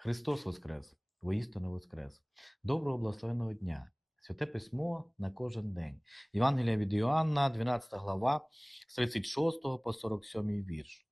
Христос Воскрес! Воістину Воскрес! Доброго благословенного дня! Святе письмо на кожен день. Євангелія від Іоанна, 12 глава, з 36 по 47 вірш.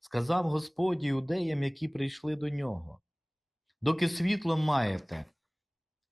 Сказав Господь іудеям, які прийшли до нього. Доки світло маєте,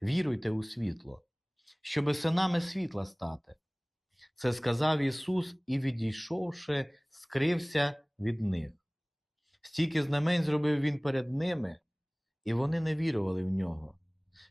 віруйте у світло, щоби синами світла стати. Це сказав Ісус і, відійшовши, скрився від них. Стільки знамень зробив Він перед ними, і вони не вірували в нього,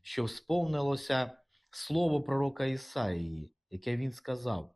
що сповнилося слово пророка Ісаїї, яке він сказав: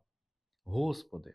Господи,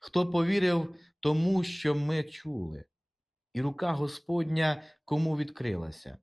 хто повірив тому, що ми чули, і рука Господня кому відкрилася.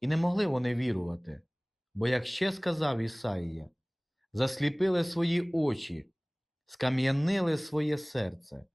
І не могли вони вірувати, бо, як ще сказав Ісаїя, засліпили свої очі, скам'янили своє серце,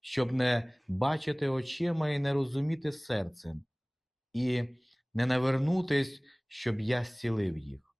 щоб не бачити очима і не розуміти серцем, і не навернутись, щоб я зцілив їх.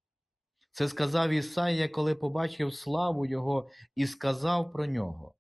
Це сказав Ісаїя, коли побачив славу Його і сказав про нього.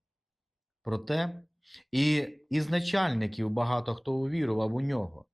Проте і із начальників багато хто увірував у нього,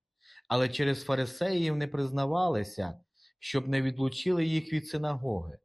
але через фарисеїв не признавалися, щоб не відлучили їх від синагоги,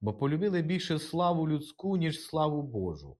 бо полюбили більше славу людську, ніж славу Божу.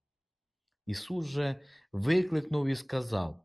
Ісус же викликнув і сказав: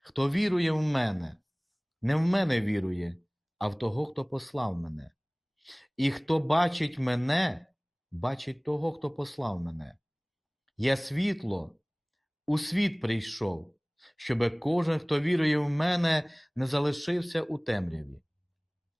Хто вірує в мене, не в мене вірує, а в того, хто послав мене. І хто бачить мене, бачить того, хто послав мене. Я світло, у світ прийшов, щоби кожен, хто вірує в мене, не залишився у темряві.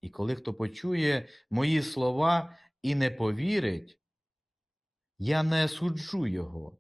І коли хто почує мої слова і не повірить, я не суджу його,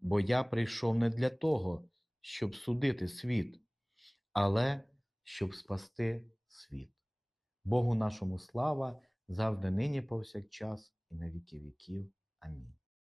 бо я прийшов не для того, щоб судити світ, але щоб спасти світ. Богу нашому слава завжди нині повсякчас і на віки віків. Амінь.